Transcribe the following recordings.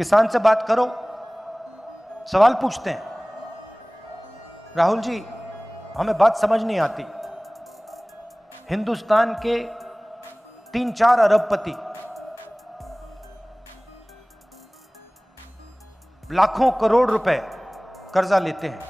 किसान से बात करो। सवाल पूछते हैं। राहुल जी, हमें बात समझ नहीं आती। हिंदुस्तान के तीन चार अरबपति लाखों करोड़ रुपए कर्जा लेते हैं।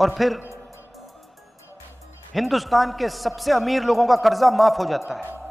और फिर हिंदुस्तान के सबसे अमीर लोगों का कर्जा माफ़ हो जाता है।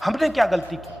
हमने क्या गलती की?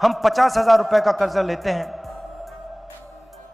हम पचास हज़ार रुपए का कर्जा लेते हैं,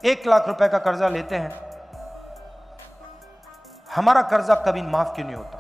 एक लाख रुपए का कर्जा लेते हैं। हमारा कर्जा कभी माफ़ क्यों नहीं होता?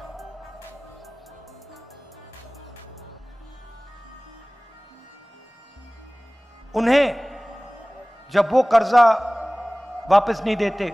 उन्हें जब वो कर्जा वापस नहीं देते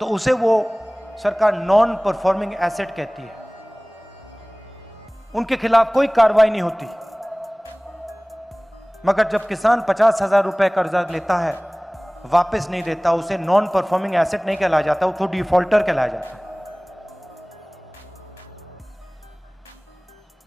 तो उसे वो सरकार नॉन परफॉर्मिंग एसेट कहती है। उनके खिलाफ कोई कार्रवाई नहीं होती। मगर जब किसान पचास हज़ार रुपए कर्जा लेता है, वापस नहीं देता, उसे नॉन परफॉर्मिंग एसेट नहीं कहलाया जाता तो डिफॉल्टर कहलाया जाता है।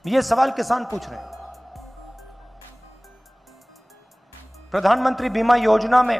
ये सवाल किसान पूछ रहे हैं। प्रधानमंत्री बीमा योजना में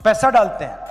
पैसा डालते हैं।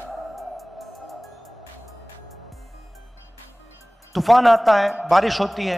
तूफ़ान आता है, बारिश होती है,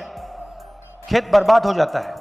खेत बर्बाद हो जाता है।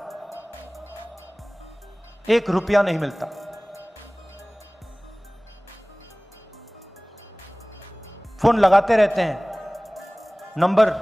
एक रुपया नहीं मिलता। फ़ोन लगाते रहते हैं, नंबर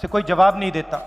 से कोई जवाब नहीं देता।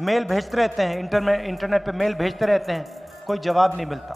मेल भेजते रहते हैं इंटरनेट इंटरनेट पे मेल भेजते रहते हैं, कोई जवाब नहीं मिलता।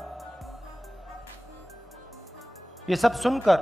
ये सब सुनकर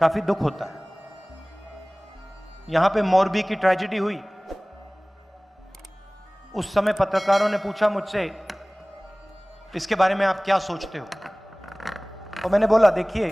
काफ़ी दुख होता है। यहाँ पे मोरबी की ट्रेजिडी हुई। उस समय पत्रकारों ने पूछा मुझसे, इसके बारे में आप क्या सोचते हो? और मैंने बोला, देखिए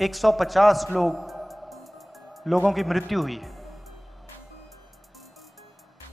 150 लोग, लोगों की मृत्यु हुई है।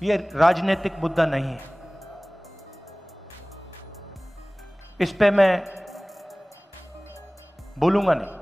यह राजनीतिक मुद्दा नहीं है। इस पे मैं बोलूँगा नहीं।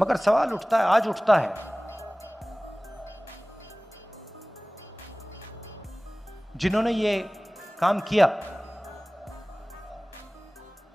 मगर सवाल उठता है, आज उठता है। जिन्होंने ये काम किया,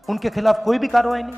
उनके खिलाफ कोई भी कार्रवाई नहीं।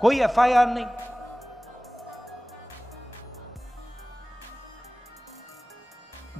कोई एफआईआर नहीं।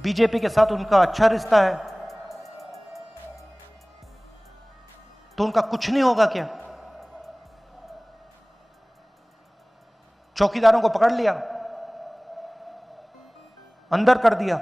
बीजेपी के साथ उनका अच्छा रिश्ता है तो उनका कुछ नहीं होगा क्या? चौकीदारों को पकड़ लिया, अंदर कर दिया।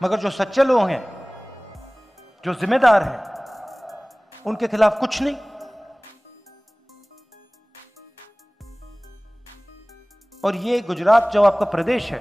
मगर जो सच्चे लोग हैं, जो जिम्मेदार हैं, उनके खिलाफ कुछ नहीं। और ये गुजरात जो आपका प्रदेश है,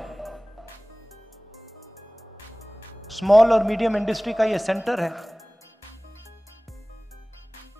स्मॉल और मीडियम इंडस्ट्री का ये सेंटर है।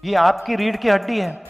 ये आपकी रीढ़ की हड्डी है।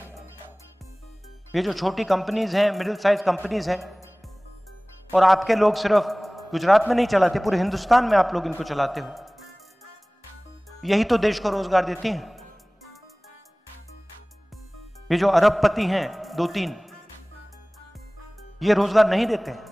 ये जो छोटी कंपनीज़ हैं मिडिल साइज़ कंपनीज़ हैं, और आपके लोग सिर्फ़ गुजरात में नहीं चलाते, पूरे हिंदुस्तान में आप लोग इनको चलाते हो। यही तो देश को रोज़गार देती हैं। ये जो अरबपति हैं दो तीन ये रोज़गार नहीं देते हैं।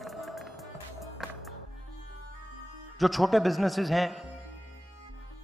जो छोटे बिजनेसेस हैं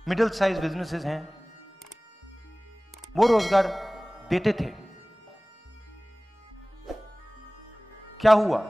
मिडिल साइज़ बिजनेसेस हैं, वो रोज़गार देते थे। क्या हुआ?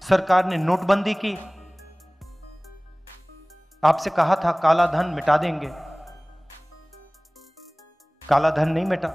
सरकार ने नोटबंदी की। आपसे कहा था, काला धन मिटा देंगे। काला धन नहीं मिटा।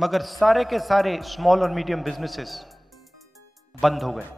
मगर सारे के सारे स्मॉल और मीडियम बिजनेसेस बंद हो गए।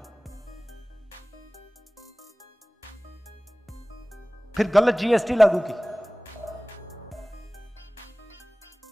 फिर गलत जीएसटी लागू की।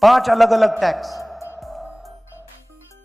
पाँच अलग अलग टैक्स।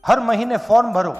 हर महीने फॉर्म भरो।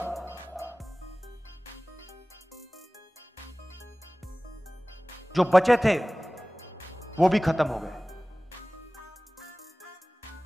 जो बचे थे, वो भी खत्म हो गए।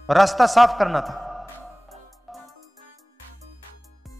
रास्ता साफ़ करना था।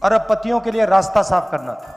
अरबपतियों के लिए रास्ता साफ़ करना था।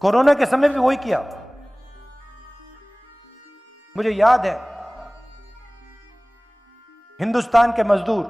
कोरोना के समय भी वही किया। मुझे याद है हिंदुस्तान के मजदूर,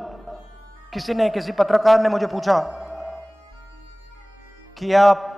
किसी ने किसी पत्रकार ने मुझे पूछा कि आप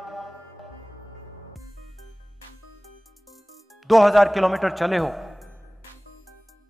2000 किलोमीटर चले हो।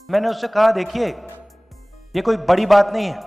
मैंने उससे कहा, देखिए, ये कोई बड़ी बात नहीं है।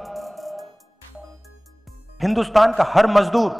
हिंदुस्तान का हर मजदूर,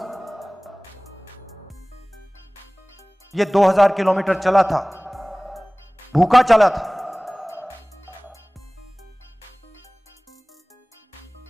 ये 2000 किलोमीटर चला था, भूखा चला था।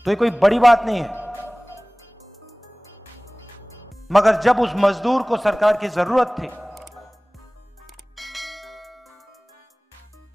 तो ये कोई बड़ी बात नहीं है। मगर जब उस मजदूर को सरकार की ज़रूरत थी,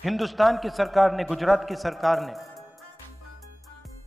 हिंदुस्तान की सरकार ने, गुजरात की सरकार ने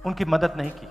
उनकी मदद नहीं की।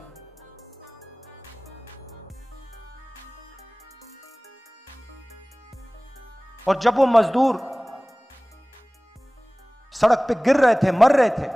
और जब वो मजदूर सड़क पे गिर रहे थे, मर रहे थे,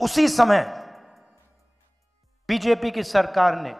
उसी समय बीजेपी की सरकार ने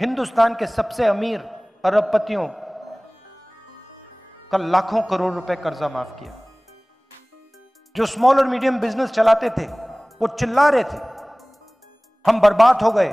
हिंदुस्तान के सबसे अमीर अरबपतियों का लाखों करोड़ रुपए कर्जा माफ़ किया। जो स्मॉल और मीडियम बिज़नेस चलाते थे, वो चिल्ला रहे थे। हम बर्बाद हो गए।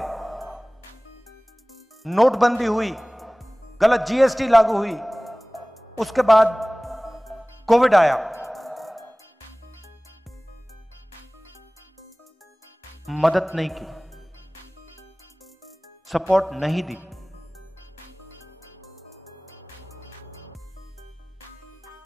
नोटबंदी हुई, गलत जीएसटी लागू हुई। उसके बाद कोविड आया। मदद नहीं की। सपोर्ट नहीं दी।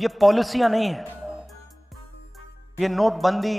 ये पॉलिसियाँ नहीं है। ये नोटबंदी,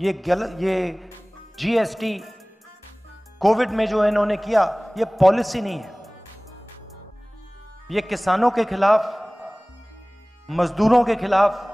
ये गल, ये जीएसटी कोविड में जो इन्होंने किया, ये पॉलिसी नहीं है। ये किसानों के खिलाफ, मजदूरों के खिलाफ,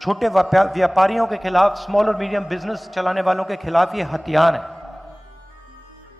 छोटे व्यापारियों के खिलाफ स्मॉल और मीडियम बिज़नेस चलाने वालों के खिलाफ ये हथियार है।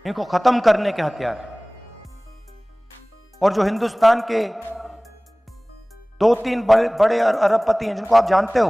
इनको खत्म करने के हथियार है। और जो हिंदुस्तान के दो तीन बड़े बड़े अरबपति हैं, जिनको आप जानते हो,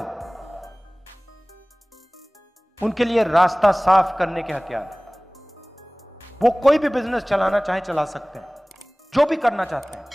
उनके लिए रास्ता साफ़ करने के हथियार वो कोई भी बिज़नेस चलाना चाहे, चला सकते हैं। जो भी करना चाहते हैं।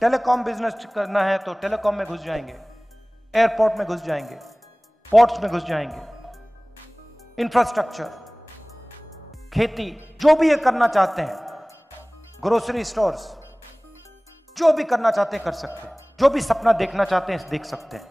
टेलीकॉम बिज़नेस करना है तो टेलीकॉम में घुस जाएँगे। एयरपोर्ट में घुस जाएँगे। पोर्ट्स में घुस जाएँगे। इंफ्रास्ट्रक्चर। खेती जो भी ये करना चाहते हैं ग्रोसरी स्टोर्स जो भी करना चाहते हैं कर सकते हैं। जो भी सपना देखना चाहते हैं, देख सकते हैं।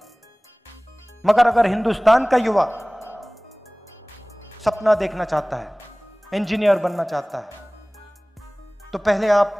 मगर अगर हिंदुस्तान का युवा सपना देखना चाहता है इंजीनियर बनना चाहता है तो पहले आप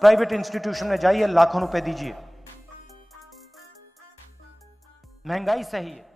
प्राइवेट इंस्टीट्यूशन में जाइए, लाखों रुपए दीजिए। महँगाई सही है।